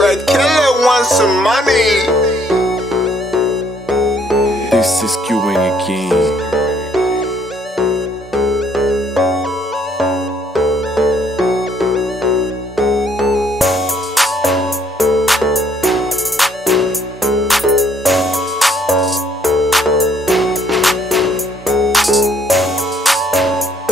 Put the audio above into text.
Red Killer wants some money. This is queuing again.